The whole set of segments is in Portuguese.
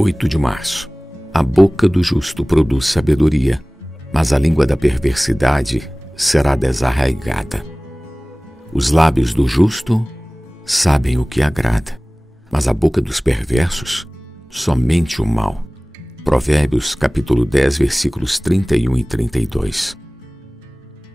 8 de março. A boca do justo produz sabedoria, mas a língua da perversidade será desarraigada. Os lábios do justo sabem o que agrada, mas a boca dos perversos somente o mal. Provérbios capítulo 10, versículos 31 e 32.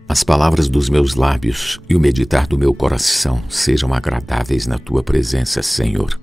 As palavras dos meus lábios e o meditar do meu coração sejam agradáveis na tua presença, Senhor.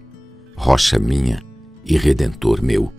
Rocha minha, e Redentor meu.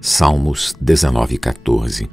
Salmos 19:14.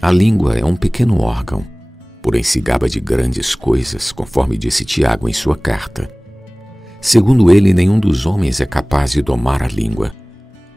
A língua é um pequeno órgão, porém se gaba de grandes coisas, conforme disse Tiago em sua carta. Segundo ele, nenhum dos homens é capaz de domar a língua,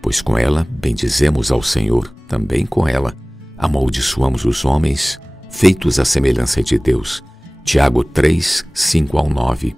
pois com ela bendizemos ao Senhor, também com ela amaldiçoamos os homens, feitos à semelhança de Deus. Tiago 3, 5 ao 9.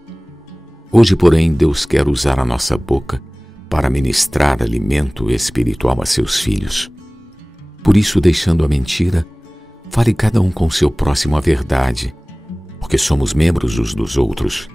Hoje, porém, Deus quer usar a nossa boca para ministrar alimento espiritual a seus filhos. Por isso, deixando a mentira, fale cada um com seu próximo a verdade, porque somos membros uns dos outros.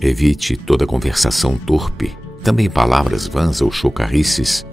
Evite toda conversação torpe, também palavras vãs ou chocarrices,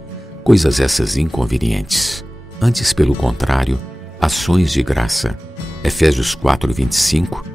coisas essas inconvenientes. Antes, pelo contrário, ações de graça. Efésios 4, 25,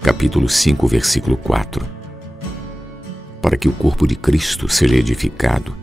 capítulo 5, versículo 4. Para que o corpo de Cristo seja edificado,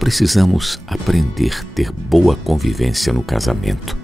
precisamos aprender a ter boa convivência no casamento,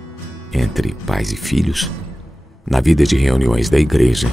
entre pais e filhos, na vida de reuniões da igreja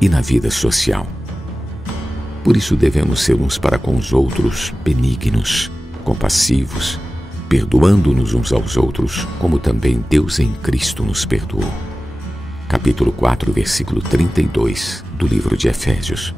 e na vida social. Por isso devemos ser uns para com os outros benignos, compassivos, perdoando-nos uns aos outros, como também Deus em Cristo nos perdoou. Capítulo 4, versículo 32 do livro de Efésios.